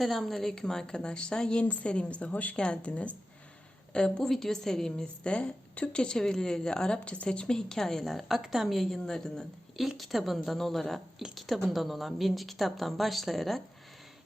Selamünaleyküm arkadaşlar. Yeni serimize hoş geldiniz. Ee, Bu video serimizde Türkçe çevirileriyle Arapça seçme hikayeler Akdem yayınlarının ilk kitabından olarak ilk kitabından olan birinci kitaptan başlayarak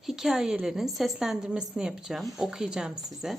hikayelerin seslendirmesini yapacağım. Okuyacağım size.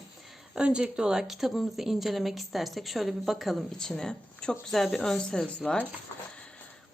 Öncelikli olarak kitabımızı incelemek istersek şöyle bir bakalım içine. Çok güzel bir ön söz var.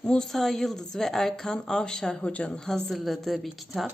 Musa Yıldız ve Erkan Avşar Hoca'nın hazırladığı bir kitap.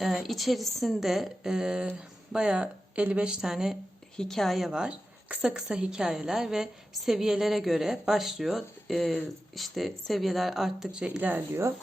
Ee, içerisinde e, bayağı 55 tane hikaye var. Kısa kısa hikayeler ve seviyelere göre başlıyor. Ee, işte seviyeler arttıkça ilerliyor.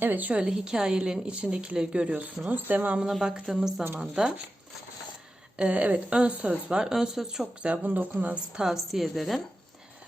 Evet şöyle hikayelerin içindekileri görüyorsunuz. Devamına baktığımız zaman da e, evet ön söz var. Ön söz çok güzel. Bunu da okumanızı tavsiye ederim.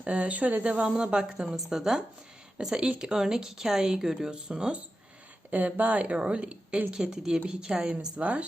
Ee, şöyle devamına baktığımızda da mesela ilk örnek hikayeyi görüyorsunuz. Ee, Bai'ul Elketi diye bir hikayemiz var.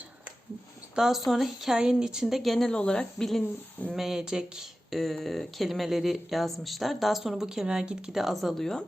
Daha sonra hikayenin içinde genel olarak bilinmeyecek e, kelimeleri yazmışlar. Daha sonra bu kelimeler gitgide azalıyor.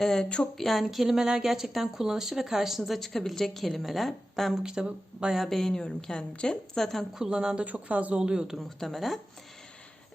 Ee, çok yani kelimeler gerçekten kullanışlı ve karşınıza çıkabilecek kelimeler. Ben bu kitabı bayağı beğeniyorum kendimce. Zaten kullanan da çok fazla oluyordur muhtemelen.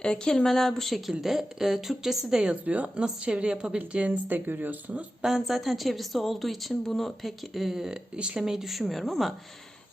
E, kelimeler bu şekilde. E, Türkçesi de yazıyor. Nasıl çeviri yapabileceğinizi de görüyorsunuz. Ben zaten çevirisi olduğu için bunu pek e, işlemeyi düşünmüyorum ama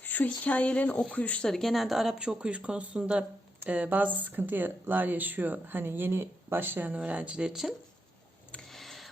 şu hikayelerin okuyuşları genelde Arapça okuyuş konusunda e, bazı sıkıntılar yaşıyor. Hani yeni başlayan öğrenciler için.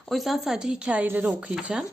O yüzden sadece hikayeleri okuyacağım.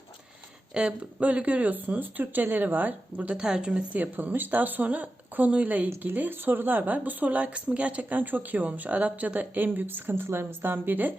E, böyle görüyorsunuz. Türkçeleri var. Burada tercümesi yapılmış. Daha sonra konuyla ilgili sorular var. Bu sorular kısmı gerçekten çok iyi olmuş. Arapçada en büyük sıkıntılarımızdan biri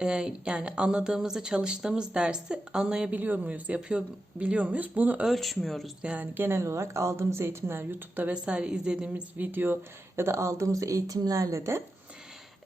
e, yani anladığımızı çalıştığımız dersi anlayabiliyor muyuz, yapıyor biliyor muyuz? Bunu ölçmüyoruz. Yani genel olarak aldığımız eğitimler, YouTube'da vesaire izlediğimiz video ya da aldığımız eğitimlerle de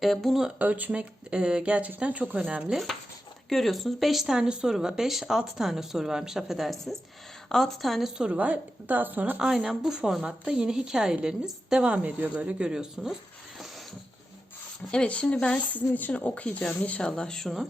e, bunu ölçmek e, gerçekten çok önemli. Görüyorsunuz 5 tane soru var. 5-6 tane soru varmış affedersiniz. 6 tane soru var. Daha sonra aynen bu formatta yine hikayelerimiz devam ediyor böyle görüyorsunuz. Evet şimdi ben sizin için okuyacağım inşallah şunu.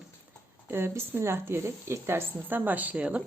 Ee, Bismillah diyerek ilk dersimizden başlayalım.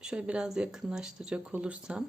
Şöyle biraz yakınlaştıracak olursam.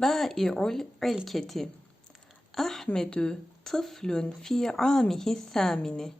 Bâ'i'ul ilketi. Ahmedü tıflun fi amihi thamini.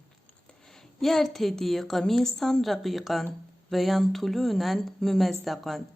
Yertediği gamisan rakikan ve yantulunen mümezzakan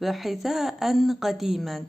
ve hizaen kadimen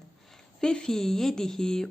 ve fi yedihi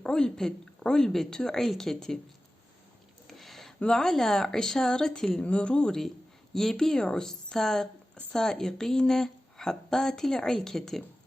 ulbetü ilketi ve ala işaretil müruri yebi'u sa'iqine habbatil ilketi.''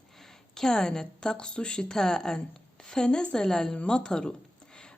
Kânet taksu şitâen fenezelel mataru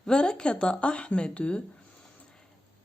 ve rekeda Ahmedü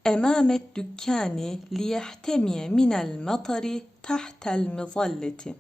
emamet dükkani liyehtemiye minel matari tahtel mizalleti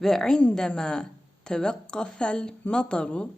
ve indema tevekkafel mataru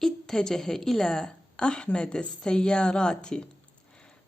ittecehe ila Ahmed seyyarati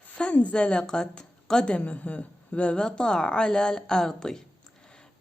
fenzelekat kademuhu ve veda alel ardı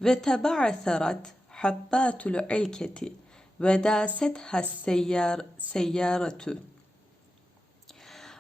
ve tebaserat الأرض وتبعثرت حبات العلكة وداستها السيار سيارة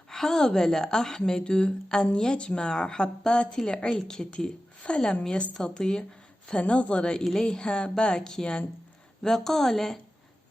حاول أحمد أن يجمع حبات العلكة فلم يستطيع فنظر إليها باكيا وقال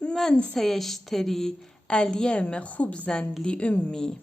من سيشتري اليوم خبزا لأمي